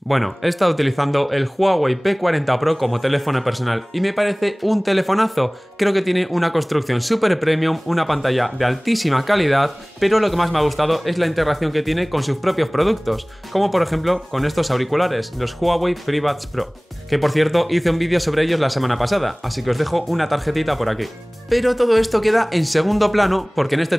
Bueno, he estado utilizando el Huawei P40 Pro como teléfono personal y me parece un telefonazo. Creo que tiene una construcción super premium, una pantalla de altísima calidad, pero lo que más me ha gustado es la integración que tiene con sus propios productos, como por ejemplo con estos auriculares, los Huawei FreeBuds Pro. Que por cierto hice un vídeo sobre ellos la semana pasada, así que os dejo una tarjetita por aquí. Pero todo esto queda en segundo plano porque en este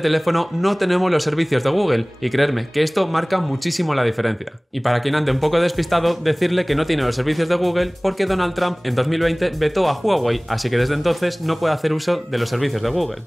teléfono no tenemos los servicios de Google y creerme que esto marca muchísimo la diferencia. Y para quien ande un poco despistado, decirle que no tiene los servicios de Google porque Donald Trump en 2020 vetó a Huawei, así que desde entonces no puede hacer uso de los servicios de Google.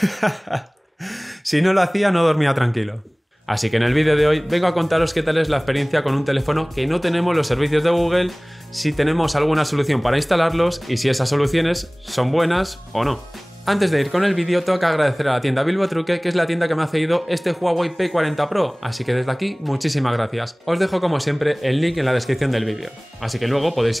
si no lo hacía no dormía tranquilo. Así que en el vídeo de hoy vengo a contaros qué tal es la experiencia con un teléfono que no tenemos los servicios de Google, si tenemos alguna solución para instalarlos y si esas soluciones son buenas o no. Antes de ir con el vídeo, tengo que agradecer a la tienda Bilbo Truque, que es la tienda que me ha cedido este Huawei P40 Pro, así que desde aquí, muchísimas gracias. Os dejo como siempre el link en la descripción del vídeo, así que luego podéis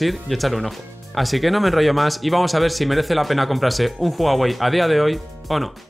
ir y echarle un ojo. Así que no me enrollo más y vamos a ver si merece la pena comprarse un Huawei a día de hoy o no.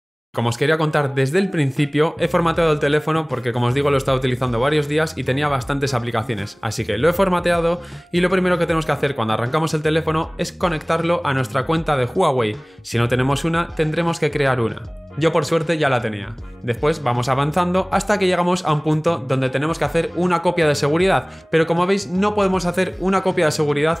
Como os quería contar desde el principio, he formateado el teléfono porque como os digo lo he estado utilizando varios días y tenía bastantes aplicaciones, así que lo he formateado y lo primero que tenemos que hacer cuando arrancamos el teléfono es conectarlo a nuestra cuenta de Huawei. Si no tenemos una, tendremos que crear una. Yo por suerte ya la tenía. Después vamos avanzando hasta que llegamos a un punto donde tenemos que hacer una copia de seguridad, pero como veis no podemos hacer una copia de seguridad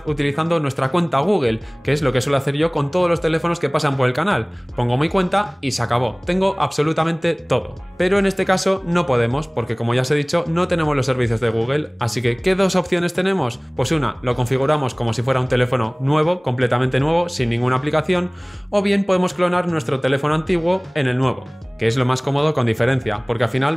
utilizando nuestra cuenta Google, que es lo que suelo hacer yo con todos los teléfonos que pasan por el canal. Pongo mi cuenta y se acabó. Tengo absolutamente todo. Pero en este caso no podemos, porque como ya os he dicho, no tenemos los servicios de Google, así que ¿qué dos opciones tenemos? Pues una, lo configuramos como si fuera un teléfono nuevo, completamente nuevo, sin ninguna aplicación, o bien podemos clonar nuestro teléfono antiguo en el nuevo, que es lo más cómodo con diferencia, porque al final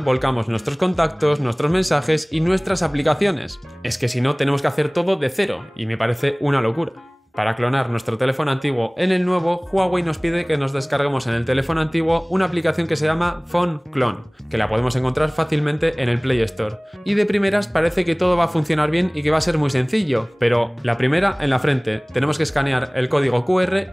volcamos nuestros contactos, nuestros mensajes y nuestras aplicaciones. Es que si no tenemos que hacer todo de cero, y me parece una locura. Para clonar nuestro teléfono antiguo en el nuevo, Huawei nos pide que nos descarguemos en el teléfono antiguo una aplicación que se llama Phone Clone, que la podemos encontrar fácilmente en el Play Store. Y de primeras parece que todo va a funcionar bien y que va a ser muy sencillo, pero la primera en la frente, tenemos que escanear el código QR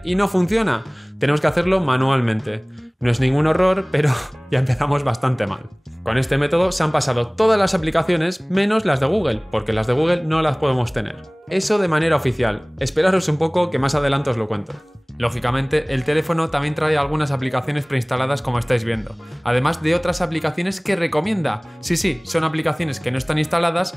y no funciona, tenemos que hacerlo manualmente. No es ningún horror, pero ya empezamos bastante mal. Con este método se han pasado todas las aplicaciones menos las de Google, porque las de Google no las podemos tener. Eso de manera oficial. Esperaros un poco que más adelante os lo cuento. Lógicamente, el teléfono también trae algunas aplicaciones preinstaladas como estáis viendo, además de otras aplicaciones que recomienda. Sí, sí, son aplicaciones que no están instaladas,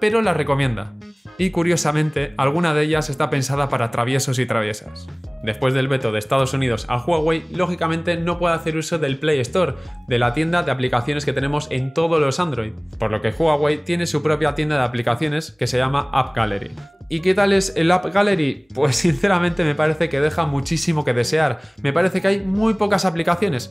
pero las recomienda. Y curiosamente, alguna de ellas está pensada para traviesos y traviesas. Después del veto de Estados Unidos a Huawei, lógicamente no puede hacer uso del Play Store, de la tienda de aplicaciones que tenemos en todos los Android, por lo que Huawei tiene su propia tienda de aplicaciones que se llama App Gallery. ¿Y qué tal es el App Gallery? Pues sinceramente me parece que deja muchísimo que desear. Me parece que hay muy pocas aplicaciones,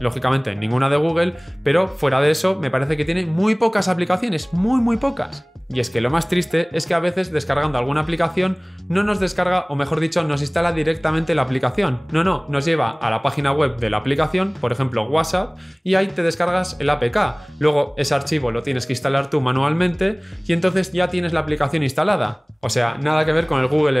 lógicamente ninguna de Google, pero fuera de eso me parece que tiene muy pocas aplicaciones, muy muy pocas. Y es que lo más triste es que a veces descargando alguna aplicación no nos descarga, o mejor dicho, nos instala directamente la aplicación. No, no, nos lleva a la página web de la aplicación, por ejemplo WhatsApp, y ahí te descargas el APK. Luego ese archivo lo tienes que instalar tú manualmente y entonces ya tienes la aplicación instalada. O sea, nada que ver con el Google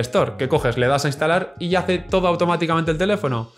Store, que coges, le das a instalar y ya hace todo automáticamente el teléfono.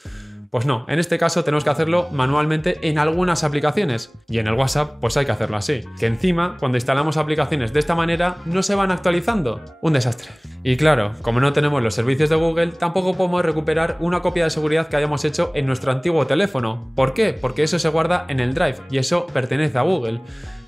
Pues no, en este caso tenemos que hacerlo manualmente en algunas aplicaciones y en el WhatsApp pues hay que hacerlo así. Que encima, cuando instalamos aplicaciones de esta manera, no se van actualizando. Un desastre. Y claro, como no tenemos los servicios de Google, tampoco podemos recuperar una copia de seguridad que hayamos hecho en nuestro antiguo teléfono. ¿Por qué? Porque eso se guarda en el Drive y eso pertenece a Google.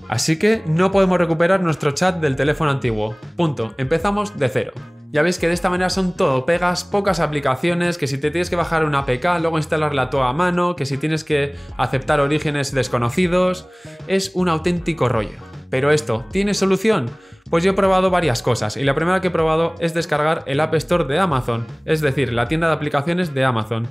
Así que no podemos recuperar nuestro chat del teléfono antiguo. Punto. Empezamos de cero. Ya veis que de esta manera son todo pegas, pocas aplicaciones, que si te tienes que bajar una APK, luego instalarla toda a mano, que si tienes que aceptar orígenes desconocidos, es un auténtico rollo. Pero esto, ¿tiene solución? Pues yo he probado varias cosas y la primera que he probado es descargar el App Store de Amazon, es decir, la tienda de aplicaciones de Amazon.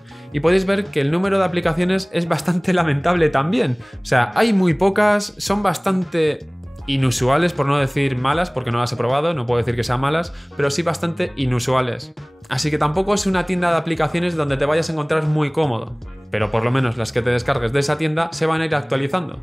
Y podéis ver que el número de aplicaciones es bastante lamentable también. O sea, hay muy pocas, son bastante inusuales, por no decir malas, porque no las he probado, no puedo decir que sean malas, pero sí bastante inusuales. Así que tampoco es una tienda de aplicaciones donde te vayas a encontrar muy cómodo, pero por lo menos las que te descargues de esa tienda se van a ir actualizando.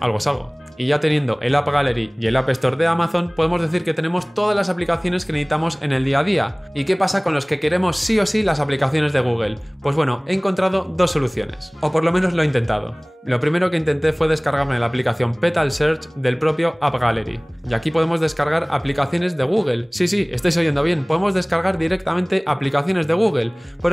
Algo es algo. Y ya teniendo el App Gallery y el App Store de Amazon, podemos decir que tenemos todas las aplicaciones que necesitamos en el día a día. ¿Y qué pasa con los que queremos sí o sí las aplicaciones de Google? Pues bueno, he encontrado dos soluciones, o por lo menos lo he intentado. Lo primero que intenté fue descargarme la aplicación Petal Search del propio App Gallery. Y aquí podemos descargar aplicaciones de Google. Sí, sí, estáis oyendo bien, podemos descargar directamente aplicaciones de Google. Por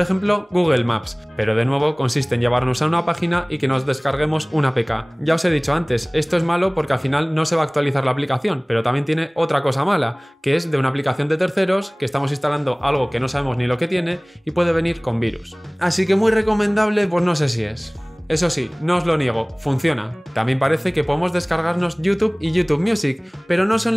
ejemplo, Google Maps. Pero de nuevo consiste en llevarnos a una página y que nos descarguemos una APK. Ya os he dicho antes, esto es malo porque al final no se va a actualizar la aplicación, pero también tiene otra cosa mala, que es de una aplicación de terceros que estamos instalando algo que no sabemos ni lo que tiene y puede venir con virus. Así que muy recomendable, pues no sé si es. Eso sí, no os lo niego, funciona. También parece que podemos descargarnos YouTube y YouTube Music, pero no son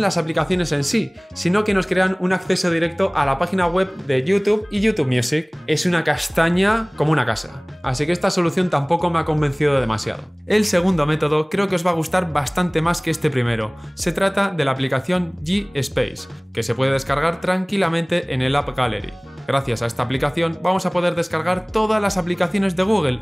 las aplicaciones en sí, sino que nos crean un acceso directo a la página web de YouTube y YouTube Music. Es una castaña como una casa. Así que esta solución tampoco me ha convencido demasiado. El segundo método creo que os va a gustar bastante más que este primero. Se trata de la aplicación G-Space, que se puede descargar tranquilamente en el App Gallery. Gracias a esta aplicación vamos a poder descargar todas las aplicaciones de Google,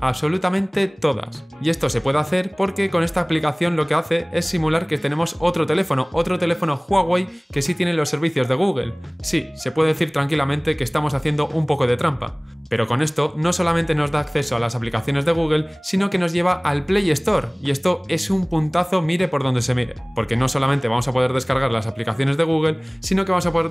absolutamente todas. Y esto se puede hacer porque con esta aplicación lo que hace es simular que tenemos otro teléfono, otro teléfono Huawei que sí tiene los servicios de Google. Sí, se puede decir tranquilamente que estamos haciendo un poco de trampa. Pero con esto no solamente nos da acceso a las aplicaciones de Google, sino que nos lleva al Play Store. Y esto es un puntazo mire por donde se mire. Porque no solamente vamos a poder descargar las aplicaciones de Google, sino que vamos a poder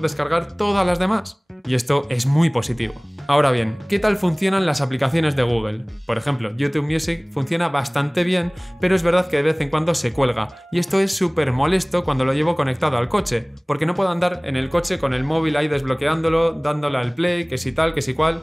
descargar todas las demás. Y esto es muy positivo. Ahora bien, ¿qué tal funcionan las aplicaciones de Google? Por ejemplo, YouTube Music funciona bastante bien, pero es verdad que de vez en cuando se cuelga. Y esto es súper molesto cuando lo llevo conectado al coche, porque no puedo andar en el coche con el móvil ahí desbloqueándolo, dándole al play, que si tal, que si cual.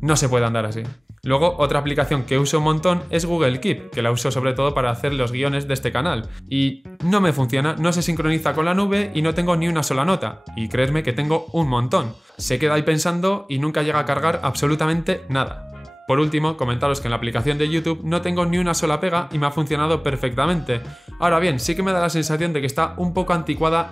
No se puede andar así. Luego, otra aplicación que uso un montón es Google Keep, que la uso sobre todo para hacer los guiones de este canal. Y no me funciona, no se sincroniza con la nube y no tengo ni una sola nota. Y creedme que tengo un montón. Se queda ahí pensando y nunca llega a cargar absolutamente nada. Por último, comentaros que en la aplicación de YouTube no tengo ni una sola pega y me ha funcionado perfectamente. Ahora bien, sí que me da la sensación de que está un poco anticuada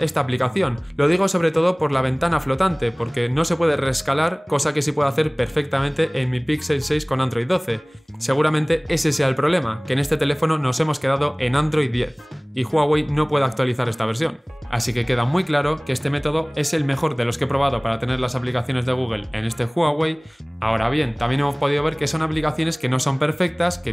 esta aplicación. Lo digo sobre todo por la ventana flotante, porque no se puede rescalar, cosa que sí puedo hacer perfectamente en mi Pixel 6 con Android 12. Seguramente ese sea el problema, que en este teléfono nos hemos quedado en Android 10 y Huawei no puede actualizar esta versión. Así que queda muy claro que este método es el mejor de los que he probado para tener las aplicaciones de Google en este Huawei. Ahora bien, también hemos podido ver que son aplicaciones que no son perfectas, que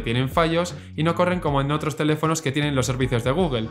tienen fallos y no corren como en otros teléfonos que tienen los servicios de Google.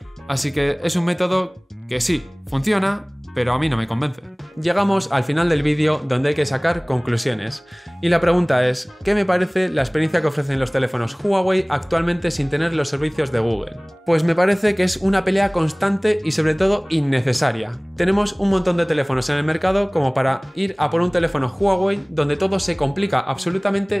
Así que es un método que sí, funciona, pero a mí no me convence. Llegamos al final del vídeo donde hay que sacar conclusiones. Y la pregunta es, ¿qué me parece la experiencia que ofrecen los teléfonos Huawei actualmente sin tener los servicios de Google? Pues me parece que es una pelea constante y sobre todo innecesaria. Tenemos un montón de teléfonos en el mercado como para ir a por un teléfono Huawei donde todo se complica, absolutamente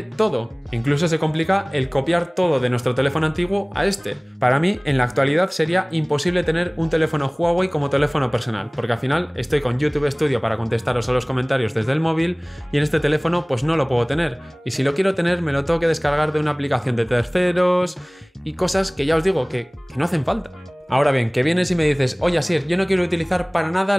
todo. Incluso se complica el copiar todo de nuestro teléfono antiguo a este. Para mí, en la actualidad sería imposible tener un teléfono Huawei como teléfono personal, porque al final estoy con YouTube Studio para contestaros a los comentarios desde el móvil y en este teléfono pues no lo puedo tener. Y si lo quiero tener me lo tengo que descargar de una aplicación de terceros y cosas que ya os digo que, que no hacen falta. Ahora bien, que vienes y me dices, oye Asir, yo no quiero utilizar para nada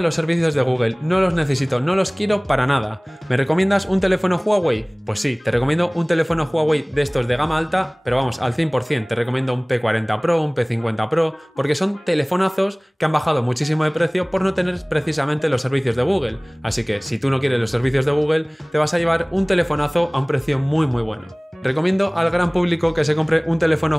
los servicios de Google, no los necesito, no los quiero para nada. ¿Me recomiendas un teléfono Huawei? Pues sí, te recomiendo un teléfono Huawei de estos de gama alta, pero vamos, al 100%, te recomiendo un P40 Pro, un P50 Pro, porque son telefonazos que han bajado muchísimo de precio por no tener precisamente los servicios de Google. Así que si tú no quieres los servicios de Google, te vas a llevar un telefonazo a un precio muy muy bueno. ¿Recomiendo al gran público que se compre un teléfono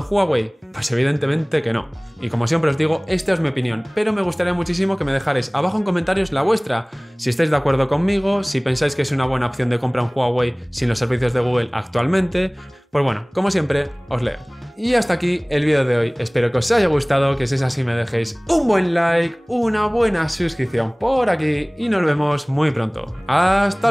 Huawei? Pues evidentemente que no. Y como siempre os digo, esta es mi opinión, pero me gustaría muchísimo que me dejarais abajo en comentarios la vuestra. Si estáis de acuerdo conmigo, si pensáis que es una buena opción de comprar un Huawei sin los servicios de Google actualmente, pues bueno, como siempre, os leo. Y hasta aquí el vídeo de hoy. Espero que os haya gustado, que si es así me dejéis un buen like, una buena suscripción por aquí y nos vemos muy pronto. ¡Hasta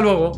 luego!